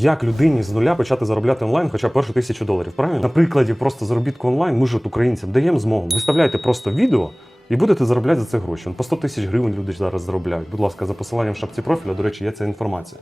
Як людині з нуля почати заробляти онлайн хоча першу тисячу доларів? Правильно? На прикладі просто заробітку онлайн ми ж от українцям даємо змогу. Виставляйте просто відео. І будете заробляти за це гроші. По 100 тисяч гривень люди зараз заробляють. Будь ласка, за посиланням в шапці профіля, до речі, є ця інформація.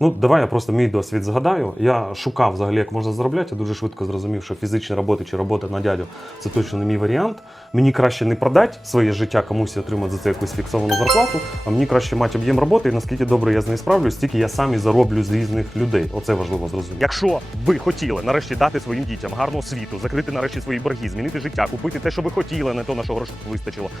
Ну, давай я просто мій досвід згадаю. Я шукав взагалі, як можна заробляти. Я дуже швидко зрозумів, що фізичні роботи чи робота на дядю це точно не мій варіант. Мені краще не продати своє життя комусь і отримати за це якусь фіксовану зарплату, а мені краще мати об'єм роботи, і наскільки добре я з нею справлюсь, стільки я сам і зароблю з різних людей. Оце важливо зрозуміти. Якщо ви хотіли нарешті дати своїм дітям гарну освіту, закрити нарешті свої борги, змінити життя, купити те, що ви хотіли, не то, на що грошей вистачило.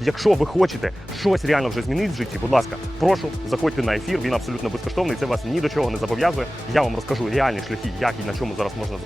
Якщо ви хочете щось реально вже змінити в житті, будь ласка, прошу, заходьте на ефір. Він абсолютно безкоштовний. Це вас ні до чого не зобов'язує. Я вам розкажу реальні шляхи, як і на чому зараз можна.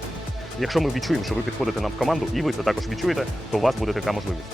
Якщо ми відчуємо, що ви підходите нам в команду, і ви це також відчуєте, то у вас буде така можливість.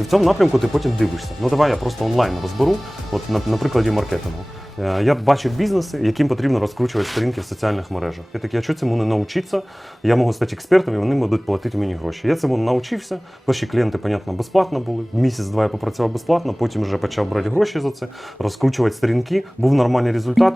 І в цьому напрямку ти потім дивишся. Ну давай я просто онлайн розберу, от на, на прикладі маркетингу. Е, Я бачив бізнеси, яким потрібно розкручувати сторінки в соціальних мережах. Я такий, а що цьому не навчитися? Я можу стати експертом, і вони будуть платити мені гроші. Я цьому навчився. Перші клієнти, понятно, безплатно були. Місяць-два я попрацював безплатно, потім вже почав брати гроші за це, розкручувати сторінки. Був нормальний результат.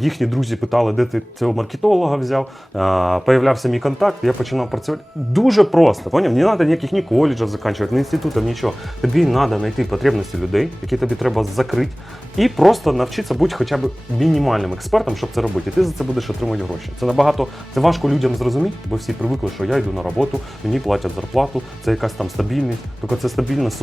Їхні друзі питали, де ти цього маркетолога взяв. Е, Появлявся мій контакт, я починав працювати. Дуже просто. Поняв? Не треба ніяких ні коледжів закінчувати, ні інститутів, нічого. Тобі треба знайти потребності людей, які тобі треба закрити, і просто навчитися бути хоча б мінімальним експертом, щоб це робити. І ти за це будеш отримувати гроші. Це набагато це важко людям зрозуміти, бо всі привикли, що я йду на роботу, мені платять зарплату, це якась там стабільність. Тільки це стабільно з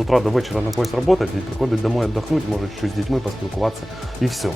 утра до вечора на когось працювати і приходить домой віддохнути, може щось з дітьми поспілкуватися, і все.